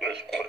Yeah.